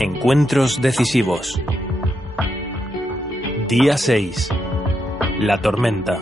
Encuentros decisivos. Día 6. La tormenta.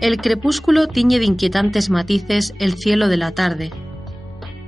El crepúsculo tiñe de inquietantes matices el cielo de la tarde.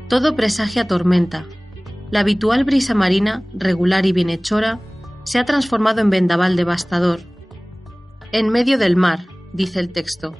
Todo presagia tormenta. La habitual brisa marina, regular y bienhechora, se ha transformado en vendaval devastador. En medio del mar, dice el texto,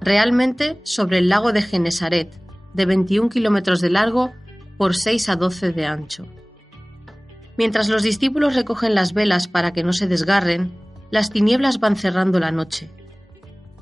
realmente sobre el lago de Genesaret, de 21 kilómetros de largo por 6 a 12 de ancho. Mientras los discípulos recogen las velas para que no se desgarren, las tinieblas van cerrando la noche.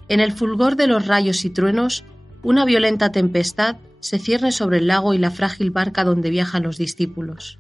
En el fulgor de los rayos y truenos, una violenta tempestad se cierne sobre el lago y la frágil barca donde viajan los discípulos.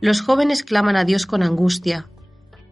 Los jóvenes claman a Dios con angustia.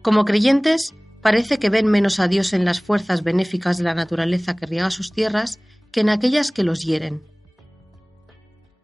Como creyentes, parece que ven menos a Dios en las fuerzas benéficas de la naturaleza que riega sus tierras que en aquellas que los hieren.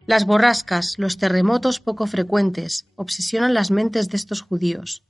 Las borrascas, los terremotos poco frecuentes, obsesionan las mentes de estos judíos.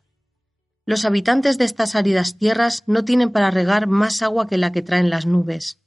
Los habitantes de estas áridas tierras no tienen para regar más agua que la que traen las nubes.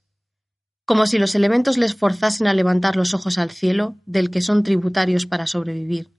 Como si los elementos les forzasen a levantar los ojos al cielo, del que son tributarios para sobrevivir.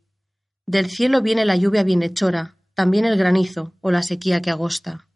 Del cielo viene la lluvia bienhechora, también el granizo o la sequía que agosta.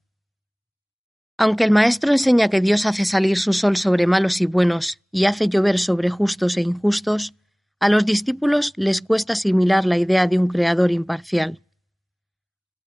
Aunque el Maestro enseña que Dios hace salir su sol sobre malos y buenos y hace llover sobre justos e injustos, a los discípulos les cuesta asimilar la idea de un creador imparcial.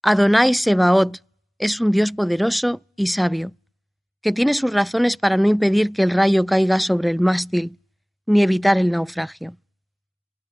Adonai Sebaot es un Dios poderoso y sabio, que tiene sus razones para no impedir que el rayo caiga sobre el mástil, ni evitar el naufragio.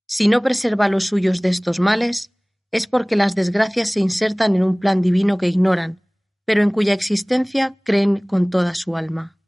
Si no preserva a los suyos de estos males, es porque las desgracias se insertan en un plan divino que ignoran, pero en cuya existencia creen con toda su alma.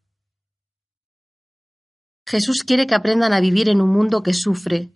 Jesús quiere que aprendan a vivir en un mundo que sufre.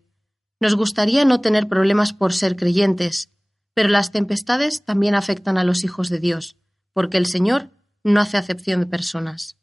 Nos gustaría no tener problemas por ser creyentes, pero las tempestades también afectan a los hijos de Dios, porque el Señor no hace acepción de personas.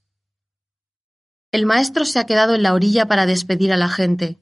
El Maestro se ha quedado en la orilla para despedir a la gente.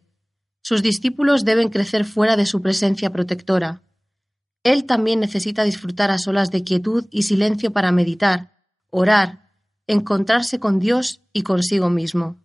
Sus discípulos deben crecer fuera de su presencia protectora, él también necesita disfrutar a solas de quietud y silencio para meditar, orar, encontrarse con Dios y consigo mismo.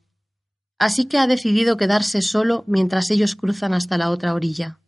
Así que ha decidido quedarse solo mientras ellos cruzan hasta la otra orilla.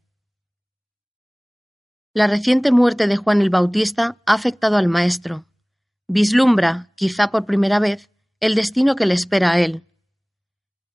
La reciente muerte de Juan el Bautista ha afectado al maestro. Vislumbra, quizá por primera vez, el destino que le espera a él.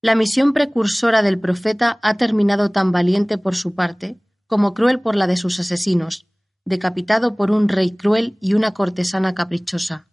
La misión precursora del profeta ha terminado tan valiente por su parte como cruel por la de sus asesinos, decapitado por un rey cruel y una cortesana caprichosa.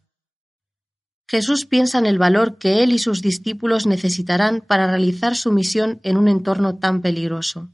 Jesús piensa en el valor que él y sus discípulos necesitarán para realizar su misión en un entorno tan peligroso.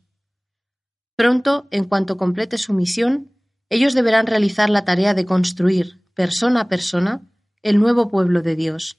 Pronto, en cuanto complete su misión, ellos deberán realizar la tarea de construir, persona a persona, el nuevo pueblo de Dios.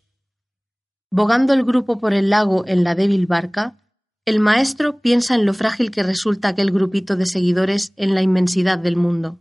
Bogando el grupo por el lago en la débil barca, el maestro piensa en lo frágil que resulta aquel grupito de seguidores en la inmensidad del mundo.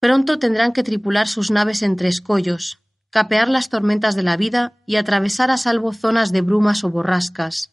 Pronto tendrán que tripular sus naves entre escollos, capear las tormentas de la vida y atravesar a salvo zonas de brumas o borrascas.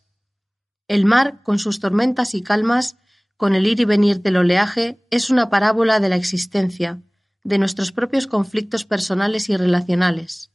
El mar, con sus tormentas y calmas, con el ir y venir del oleaje, es una parábola de la existencia, de nuestros propios conflictos personales y relacionales.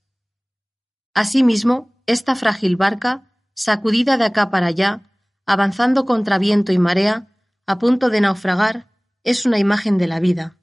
Asimismo, esta frágil barca, sacudida de acá para allá, avanzando contra viento y marea, a punto de naufragar, es una imagen de la vida.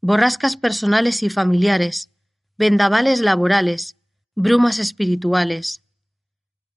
Borrascas personales y familiares, vendavales laborales, brumas espirituales.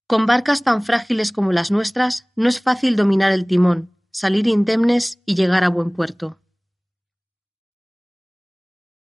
Con barcas tan frágiles como las nuestras, no es fácil dominar el timón, salir indemnes y llegar a buen puerto.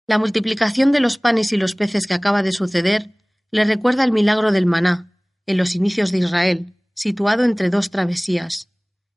La multiplicación de los panes y los peces que acaba de suceder le recuerda el milagro del maná, en los inicios de Israel, situado entre dos travesías,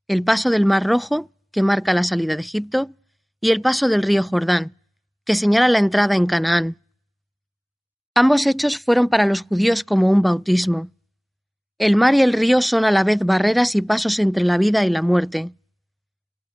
el paso del Mar Rojo, que marca la salida de Egipto, y el paso del río Jordán, que señala la entrada en Canaán. Ambos hechos fueron para los judíos como un bautismo. El mar y el río son a la vez barreras y pasos entre la vida y la muerte.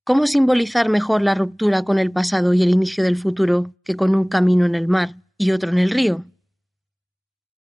¿Cómo simbolizar mejor la ruptura con el pasado y el inicio del futuro que con un camino en el mar y otro en el río?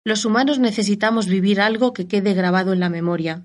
Los humanos necesitamos vivir algo que quede grabado en la memoria.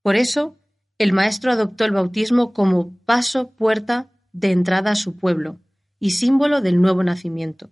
Por eso, el Maestro adoptó el bautismo como paso, puerta de entrada a su pueblo y símbolo del nuevo nacimiento.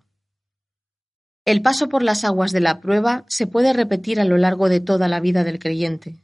El paso por las aguas de la prueba se puede repetir a lo largo de toda la vida del creyente.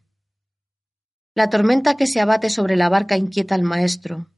La tormenta que se abate sobre la barca inquieta al maestro.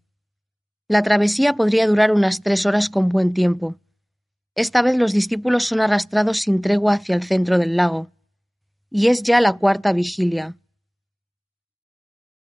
La travesía podría durar unas tres horas con buen tiempo. Esta vez los discípulos son arrastrados sin tregua hacia el centro del lago. Y es ya la cuarta vigilia.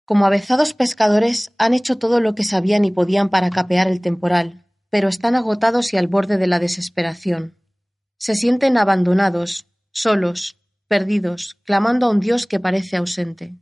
Como avezados pescadores han hecho todo lo que sabían y podían para capear el temporal, pero están agotados y al borde de la desesperación se sienten abandonados, solos, perdidos, clamando a un Dios que parece ausente.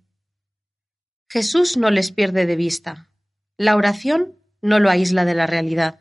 Jesús no les pierde de vista. La oración no lo aísla de la realidad.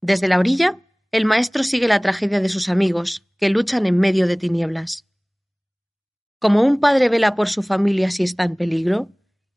Desde la orilla, el maestro sigue la tragedia de sus amigos, que luchan en medio de tinieblas. Como un padre vela por su familia si está en peligro,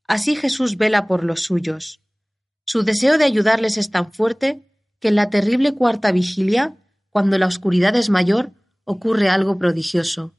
así Jesús vela por los suyos. Su deseo de ayudarles es tan fuerte que en la terrible cuarta vigilia cuando la oscuridad es mayor, ocurre algo prodigioso.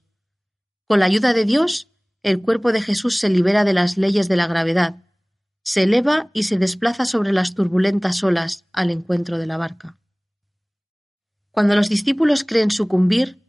Con la ayuda de Dios, el cuerpo de Jesús se libera de las leyes de la gravedad, se eleva y se desplaza sobre las turbulentas olas al encuentro de la barca. Cuando los discípulos creen sucumbir,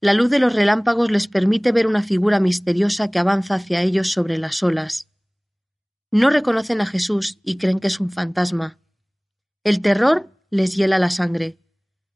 la luz de los relámpagos les permite ver una figura misteriosa que avanza hacia ellos sobre las olas. No reconocen a Jesús y creen que es un fantasma. El terror les hiela la sangre.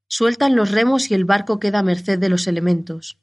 Sueltan los remos y el barco queda a merced de los elementos.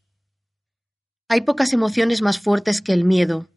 Hay pocas emociones más fuertes que el miedo.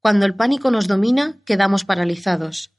Cuando el pánico nos domina, quedamos paralizados.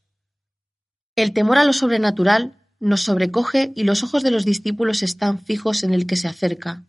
El temor a lo sobrenatural nos sobrecoge y los ojos de los discípulos están fijos en el que se acerca.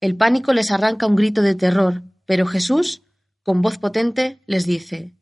El pánico les arranca un grito de terror, pero Jesús, con voz potente, les dice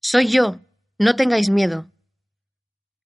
Soy yo, no tengáis miedo.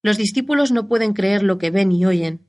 Los discípulos no pueden creer lo que ven y oyen.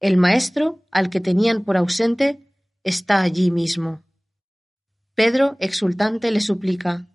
El maestro, al que tenían por ausente, está allí mismo. Pedro, exultante, le suplica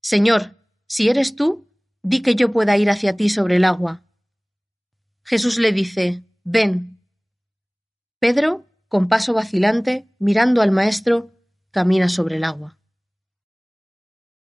Señor, si eres tú, di que yo pueda ir hacia ti sobre el agua. Jesús le dice Ven. Pedro, con paso vacilante, mirando al maestro, camina sobre el agua.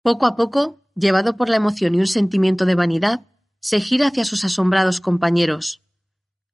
Poco a poco, llevado por la emoción y un sentimiento de vanidad, se gira hacia sus asombrados compañeros,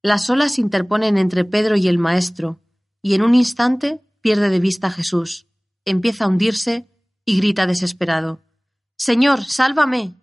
las olas se interponen entre Pedro y el maestro, y en un instante pierde de vista a Jesús, empieza a hundirse y grita desesperado Señor, sálvame.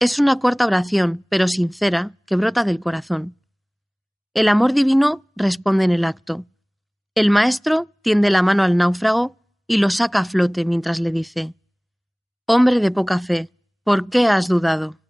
Es una corta oración, pero sincera, que brota del corazón. El amor divino responde en el acto. El maestro tiende la mano al náufrago y lo saca a flote mientras le dice Hombre de poca fe, ¿por qué has dudado?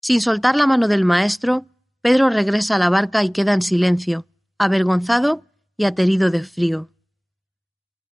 Sin soltar la mano del maestro, Pedro regresa a la barca y queda en silencio, avergonzado y aterido de frío.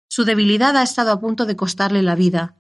Su debilidad ha estado a punto de costarle la vida.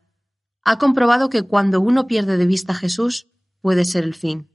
Ha comprobado que cuando uno pierde de vista a Jesús, puede ser el fin.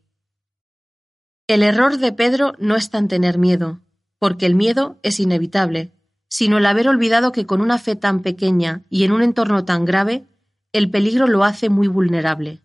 El error de Pedro no está en tener miedo, porque el miedo es inevitable, sino el haber olvidado que con una fe tan pequeña y en un entorno tan grave, el peligro lo hace muy vulnerable.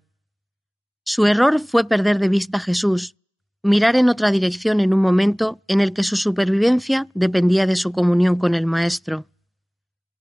Su error fue perder de vista a Jesús, mirar en otra dirección en un momento en el que su supervivencia dependía de su comunión con el Maestro.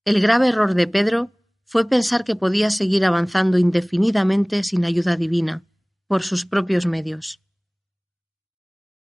El grave error de Pedro fue pensar que podía seguir avanzando indefinidamente sin ayuda divina, por sus propios medios.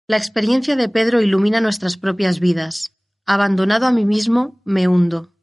La experiencia de Pedro ilumina nuestras propias vidas. Abandonado a mí mismo, me hundo.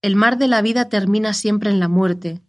El mar de la vida termina siempre en la muerte,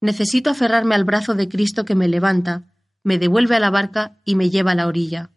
Necesito aferrarme al brazo de Cristo que me levanta, me devuelve a la barca y me lleva a la orilla.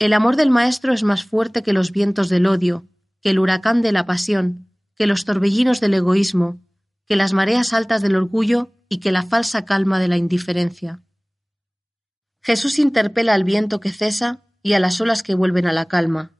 El amor del Maestro es más fuerte que los vientos del odio, que el huracán de la pasión, que los torbellinos del egoísmo, que las mareas altas del orgullo y que la falsa calma de la indiferencia. Jesús interpela al viento que cesa y a las olas que vuelven a la calma.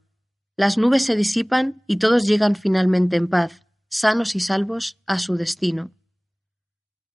Las nubes se disipan y todos llegan finalmente en paz, sanos y salvos, a su destino.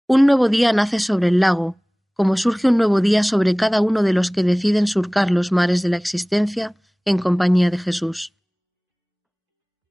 Un nuevo día nace sobre el lago, como surge un nuevo día sobre cada uno de los que deciden surcar los mares de la existencia en compañía de Jesús.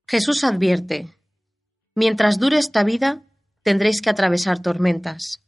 Jesús advierte, Mientras dure esta vida, tendréis que atravesar tormentas,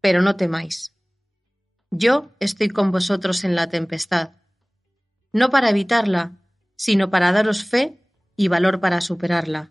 pero no temáis. Yo estoy con vosotros en la tempestad, no para evitarla, sino para daros fe y valor para superarla.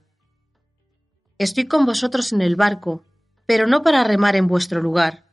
Estoy con vosotros en el barco, pero no para remar en vuestro lugar.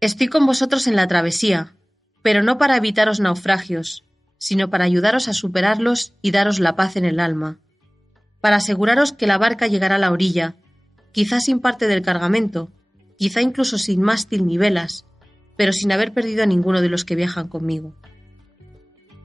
Estoy con vosotros en la travesía, pero no para evitaros naufragios, sino para ayudaros a superarlos y daros la paz en el alma, para aseguraros que la barca llegará a la orilla, quizá sin parte del cargamento, quizá incluso sin mástil ni velas, pero sin haber perdido a ninguno de los que viajan conmigo.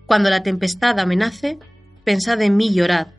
Cuando la tempestad amenace, pensad en mí y orad,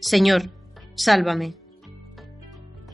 Señor, sálvame.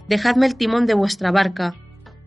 Dejadme el timón de vuestra barca,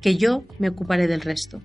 que yo me ocuparé del resto.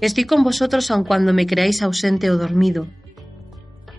Estoy con vosotros aun cuando me creáis ausente o dormido.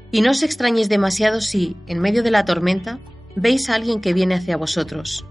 Y no os extrañéis demasiado si, en medio de la tormenta, veis a alguien que viene hacia vosotros.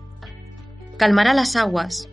Calmará las aguas,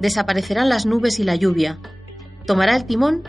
desaparecerán las nubes y la lluvia, tomará el timón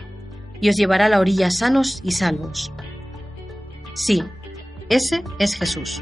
y os llevará a la orilla sanos y salvos. Sí, ese es Jesús.